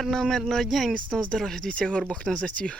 Гарного мирного дня і міцного здоров'я. Дивіться, як горбок нам зацвів.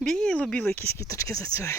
Біло-біло, якісь кіточки зацвіли.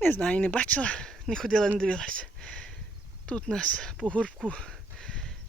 Не знаю, не бачила, не ходила, не дивилася. Тут у нас по горбку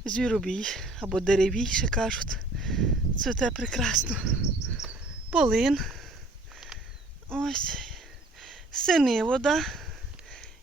звіробій або деревій, ще кажуть. Цвіте прекрасно. Полин. Ось. Сини вода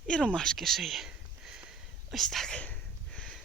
і ромашки ще є. Ось так.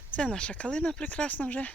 Це наша калина прекрасна вже.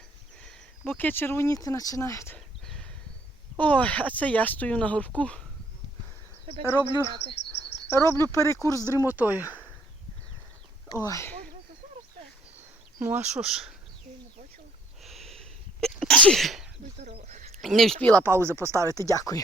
Боки червоніти починають. Ой, а це я стою на горбку. Роблю. Роблю перекур з дрімотою. Ой, ну а що ж? Не встигла паузу поставити, дякую.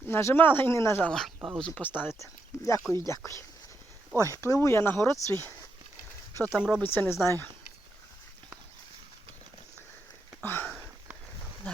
Нажимала і не нажала паузу поставити. Дякую, дякую. Ой, пливу я на город свій. Що там робиться, не знаю.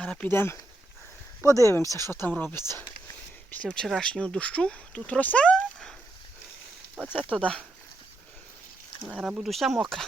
Зараз підемо. Подивимося, що там робиться. Після вчорашнього дощу тут роса. Оце туди. Зараз буду вся мокра.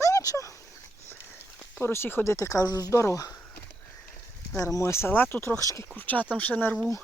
Ну нічого. По росі ходити, кажу, здорово. Зараз моє салату трошки курчатам ще нарву.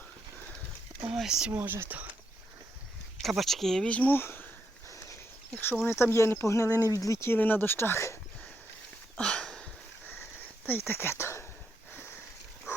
Ось, може то. Кабачки я візьму. Якщо вони там є, не погнили, не відлетіли на дощах. О, та й таке то.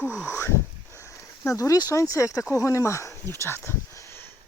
Фух. На дворі сонця як такого нема, дівчата.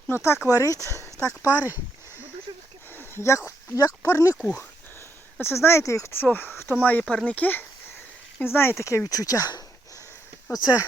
Ну так варить, так пари, як, як парнику. Оце знаєте, якщо хто має парники, він знає таке відчуття. Оце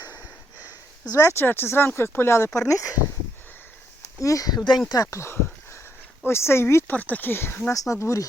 з вечора чи зранку, як поляли парник, і вдень тепло. Ось цей відпар такий у нас на дворі,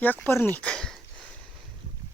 як парник.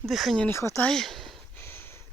Дихання не вистачає.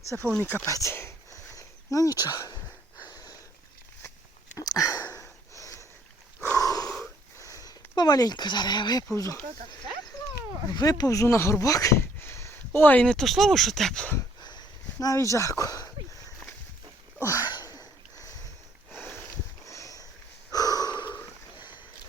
Це повний капець. Ну нічого. Помаленько зараз я виповзу. Виповзу на горбок. Ой, не то слово, що тепло. Навіть жарко. Ой.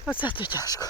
Оце то тяжко.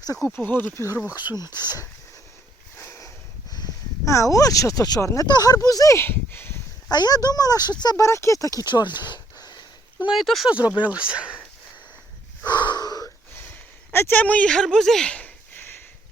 В таку погоду під горбок сунутися. А, от що то чорне, то гарбузи. А я думала, що це бараки такі чорні. Ну і то що зробилося? А це мої гарбузи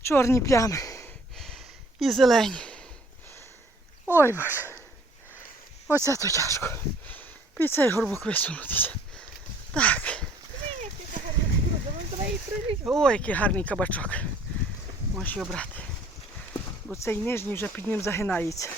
чорні плями і зелені. Ой боже. Оце то тяжко. Під цей горбок висунутися. Так. Ой, який гарний кабачок. Можеш його брати. Бо цей нижній вже під ним загинається.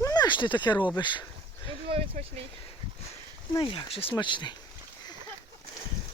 Ну нащо ти таке робиш? Я думаю, він смачний. Ну як же смачний.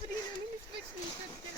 Блін, він смачний, таке.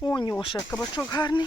О, ще кабачок гарний.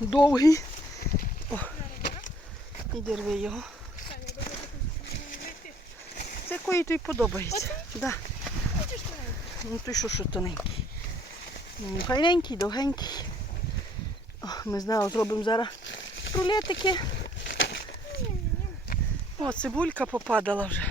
Довгий. О. Іди рви його. Ти. Це якої тобі подобається. Да. Ну той що, що тоненький. Ну, файненький, довгенький. Ми з нею зробимо зараз рулетики. О, цибулька попадала вже.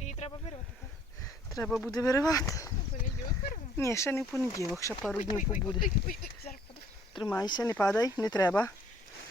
Її треба вирвати. так? Треба буде виривати. Ну, понеділок вирвемо. Ні, ще не в понеділок, ще пару Ой, днів ой, побуде. ой, ой, ой, зараз паду. Тримайся, не падай, не треба.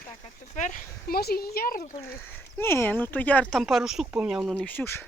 Так, а тепер може її яру поміг. Ні, ну то яр там пару штук повняв, ну не всю ж.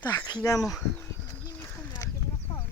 Так, йдемо. Її міг пом'яти, вона впала.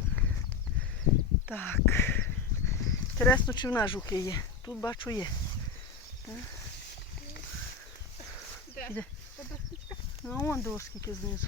Так. Інтересно, чи в нас жуки є. Тут бачу є. Де? Ну вон де скільки знизу.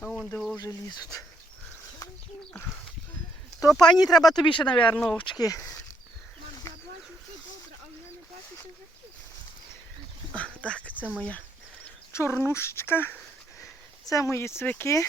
А вон де вже лізуть. То пані треба тобі ще, мабуть, очки. Мам, я бачу все добре, але я не бачу чужаків. Так, це моя чорнушечка. Це мої цвики.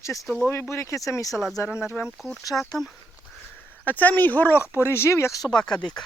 Чистолові буряки, це мій салат. Зараз нарвемо курчатам. А це мій горох поріжів, як собака дика.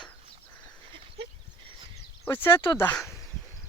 Оце то да,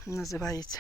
називається.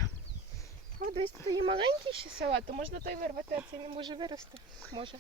О, десь тут є маленький ще салат, то можна той вирвати, а цей не може вирости. Може.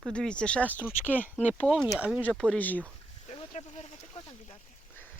Подивіться, ще стручки не повні, а він вже поріжів. Його треба вирвати котам віддати.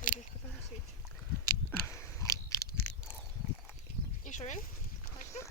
Він десь потім висить. І що він? Бачите?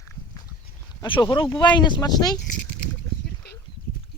А що, горох буває не смачний?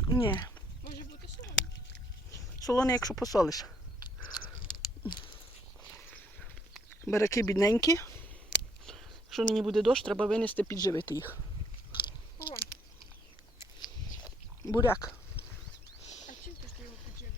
Ні. Солоне, якщо посолиш. Бараки бідненькі. Якщо нині буде дощ, треба винести, підживити їх. Буряк. а чим ти ж його підживиш?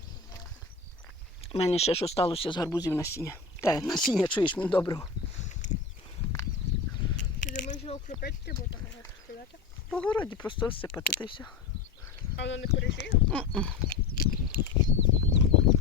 У мене ще що сталося з гарбузів насіння. Те, насіння, чуєш, мені доброго. Ти думаєш його кропити, бо так сказати? По городі просто розсипати, та й все. А воно не пережиє?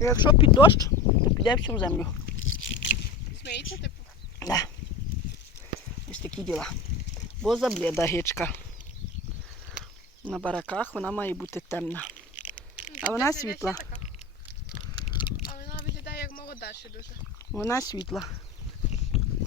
Якщо під дощ, то піде всю землю. Сміється, типу? Да. Ось такі діла. Бо забліда гичка. На бараках вона має бути темна. А вона світла. А вона виглядає як молода ще дуже. Вона світла.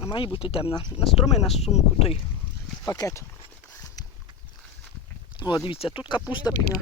А має бути темна. Настроми на сумку той пакет. О, дивіться, тут капуста піна.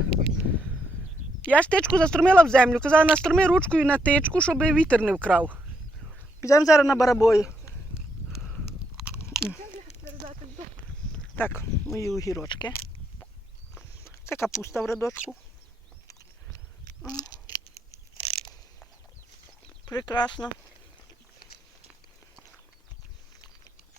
Я ж тичку заструмила в землю. Казала, настроми ручкою на тичку, щоб вітер не вкрав. Підемо зараз на барабої. Так, мої огірочки. Це капуста в рядочку. Прекрасно.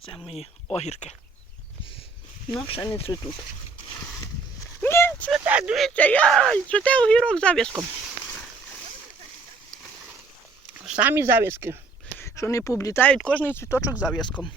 Це мої огірки. Ну, ще не цвітуть. Цвіте, дивіться, яй, цвіте огірок зав'язком. Самі зав'язки. Що не пооблітають кожний цвіточок зав'язком.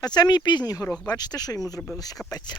А це мій пізній горох. Бачите, що йому зробилось? Капець.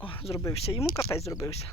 О, зробився. Йому капець зробився.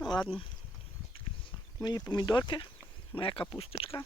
Ну ладно. Мої помідорки, моя капусточка.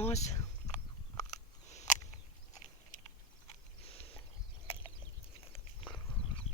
Ось.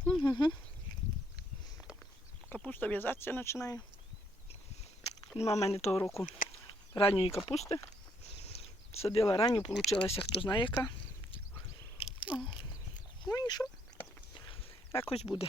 Угу. Капуста в'язатися починає. Нема в мене того року ранньої капусти. Садила ранню, вийшла хто знає яка. О. Ну і що? Якось буде.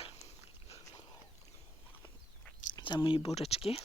Це мої бурячки.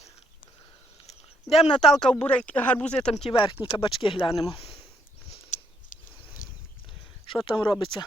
Йдемо Наталка в буряк, гарбузи там ті верхні кабачки глянемо. Що там робиться?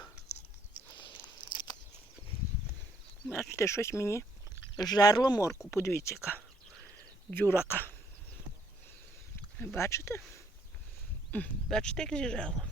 Бачите, щось мені жерло морку, подивіться яка. Дюрака. Бачите? Бачите, як зіжало?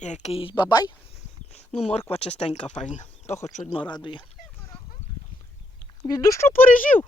Якийсь бабай. Ну, морква чистенька, файна. То хоч одно радує. Від дощу порежів.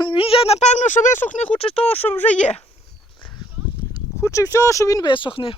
Він же, напевно, що висохне, хоче того, що вже є. Хоче всього, що він висохне.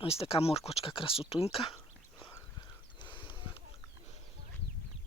Ось така морквочка красотунька.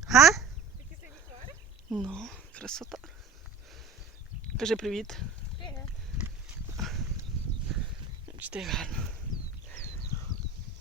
Га? Ну, красота. Кажи привіт. Привіт. Гарно.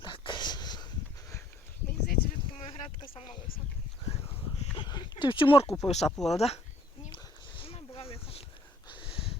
Так. Мені здається, що моя градка сама лиса. Ти всю морку повисапувала, так? Да? Ні, вона була лиса.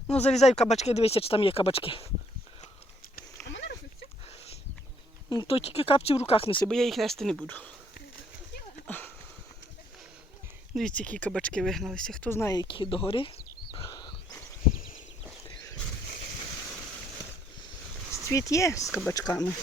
Ну, залізай в кабачки, дивися, чи там є кабачки. А мене розвився. Ну, то тільки капці в руках неси, бо я їх нести не буду. Дивіться, які кабачки вигналися. Хто знає, які догори. Цвіт є з кабачками.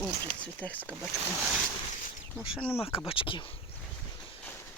О, вже цвіте з кабачками. Ну, ще нема кабачків.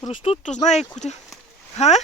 Ростуть, то знає куди. Га?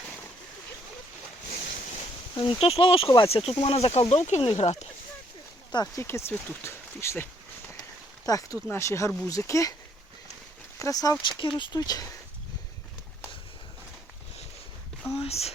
Не то слово сховатися, тут можна заколдовки в них грати. Так, тільки цвітуть. Пішли. Так, тут наші гарбузики. Красавчики ростуть. Ось.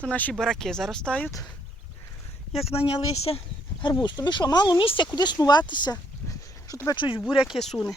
То наші бараки заростають, як нанялися. Гарбуз, тобі що, мало місця, куди снуватися? Що тебе щось буряки суне?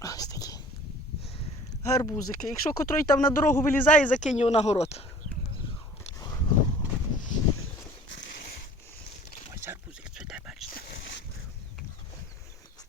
Ось такі. Гарбузики. Якщо котрий там на дорогу вилізає, закинь його на город. Ось гарбузик цвіте, бачите.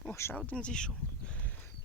О, ще один зійшов.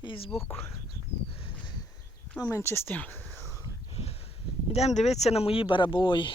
І збоку. Ну, менше з тим. Йдемо дивитися на мої барабої.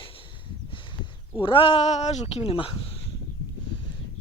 Ура! Жуків нема.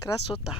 Красота.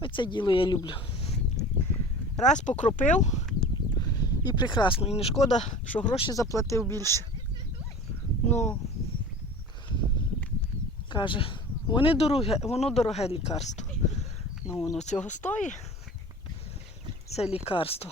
Оце діло я люблю. Раз покропив і прекрасно. І не шкода, що гроші заплатив більше. Ну, каже, вони дороге, воно дороге лікарство. Ну, воно цього стоїть. Це лікарство.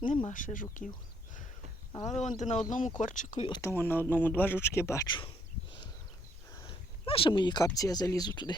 Нема ще жуків. Але он де на одному корчику, от там на одному два жучки бачу. Наші мої капці я залізу туди.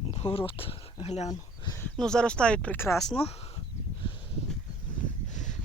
В город гляну. Ну, заростають прекрасно.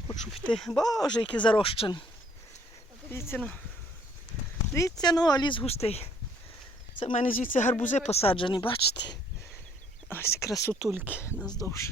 Хочу піти. Боже, який зарощений. Дивіться, ну. Дивіться, ну, а ліс густий. Це в мене звідси гарбузи посаджені, бачите? Ось красотульки наздовж.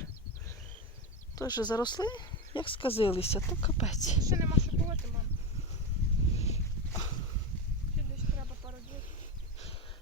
Теж заросли, як сказилися, то капець. Ще нема що полоти, мам. Ще десь треба пару днів.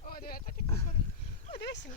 О, диви, так як виходить. О, дивися.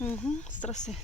Угу, страси.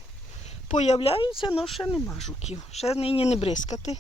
Появляються, але ще нема жуків. Ще нині не бризкати.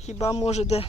Хіба може де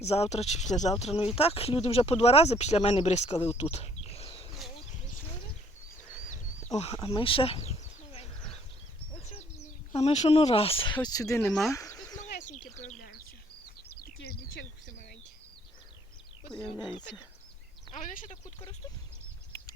завтра чи післязавтра. Ну і так, люди вже по два рази після мене бризкали отут. Ну. О, а ми ще, а ми ще ну раз. Ось сюди нема. тут малесенькі появляються. Такі дівчинки все маленькі. От Появляються. А вони ще так хутко ростуть?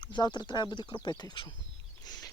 Завтра треба буде кропити, якщо.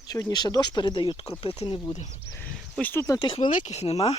Сьогодні ще дощ передають, кропити не буде. Ось тут на тих великих нема.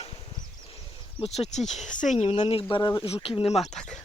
Бо це ті сині, на них жуків нема так.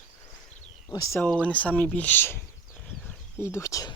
Ось це вони самі більші. Йдуть.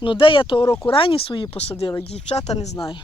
Ну де я того року рані свої посадила, дівчата не знаю.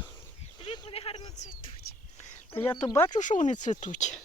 Тобі вони гарно цвітуть. Та я то бачу, що вони цвітуть.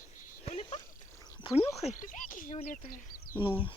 Вони пахнуть, Понюхай. тобі якісь фіолетові. Ну.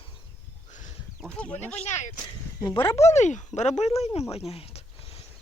От, Фу, вони бачиш? воняють. Ну, бараболею, бараболею воняють.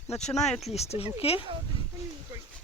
Починають лізти жуки. А.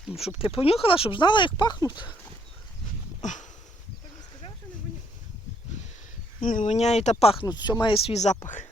Ну, щоб ти понюхала, щоб знала, як пахнуть. Не воняють. А пахнуть. Все має свій запах.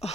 О.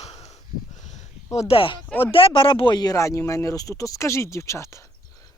Оде, оде барабої ранні в мене ростуть. От скажіть, дівчата.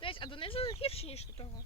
Десь, а донизу гірше, ніж до того.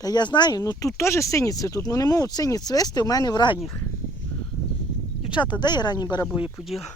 Та я знаю, ну тут теж сині цвітуть, ну не можуть сині цвісти в мене в ранніх. Дівчата, де я ранні барабої поділа?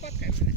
Фоткай мене.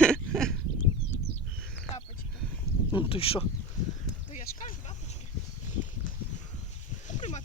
Тапочки. Ну то й що? Ну я ж кажу, тапочки.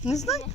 Не не знаю.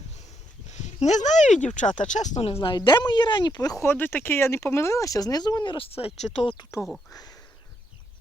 Не знаю, дівчата, чесно не знаю. Де мої ранні виходить таке, я не помилилася, знизу вони ростуть, чи того, тут того.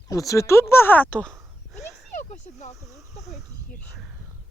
Ну цвітуть багато. Вони всі якось однакові, от того якісь гірші.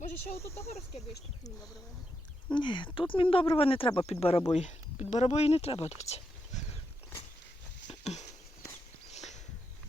Може ще отут того розкидаєш тут мені добре видно. Ні, тут мені добрива не треба під барабої. Під барабої не треба доці.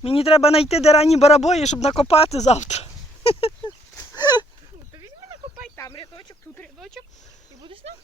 Мені треба знайти де ранні барабої, щоб накопати завтра. Ну, то візьми накопай там рядочок, тут рядочок і будеш знати.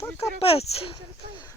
Та капець.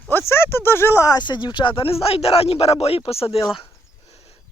Оце то дожилася, дівчата. Не знаю, де ранні барабої посадила.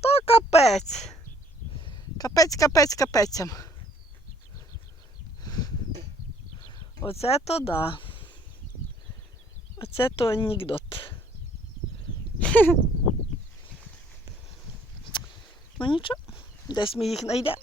То капець. Капець, капець, капецям. Оце то да. Оце то анекдот. ну нічого, десь ми їх знайдемо.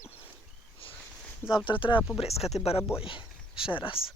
Завтра треба побризкати барабої. Ще раз.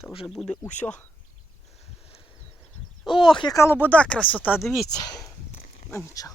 То вже буде усьо. Ох, яка лобода красота, дивіться. Ну нічого.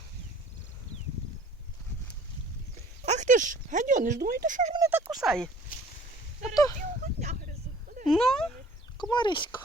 Ах ти ж, гадьониш, думаю, то що ж мене так кусає? Гризу. Подивись, Ну. Комарисько.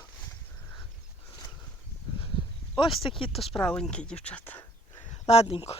Ось такі то справонькі, дівчата. Ладненько.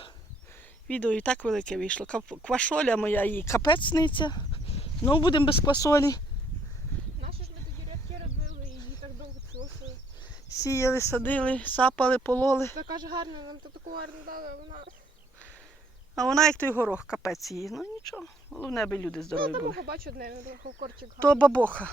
Відео і так велике вийшло. Квашоля моя і капецниця. Ну, будемо без квасолі. Наші ж ми тоді рядки робили і її так довго цілосили. Сіяли, садили, сапали, пололи. Така ж гарна, нам то таку гарну дали, а вона. А вона як той горох, капець її. Ну нічого. Головне, аби люди Ну, здорові там були. його бачу одне, корчик То гарний. бабоха.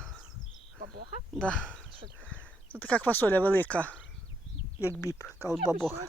Бабоха? Да. Що таке? Це така квасоля велика, як біб, от бабоха.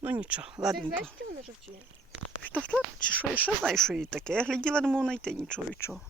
Ну нічого, Ти знаєш, що вона жовтіє? Що хто? Чи що, знаю, що їй таке? Я гляділа, не можу знайти нічого від чого.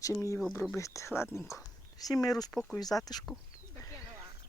Чим її обробити. Ладненько. Всім миру, спокою, затишку.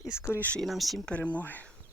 І скоріше і нам всім перемоги.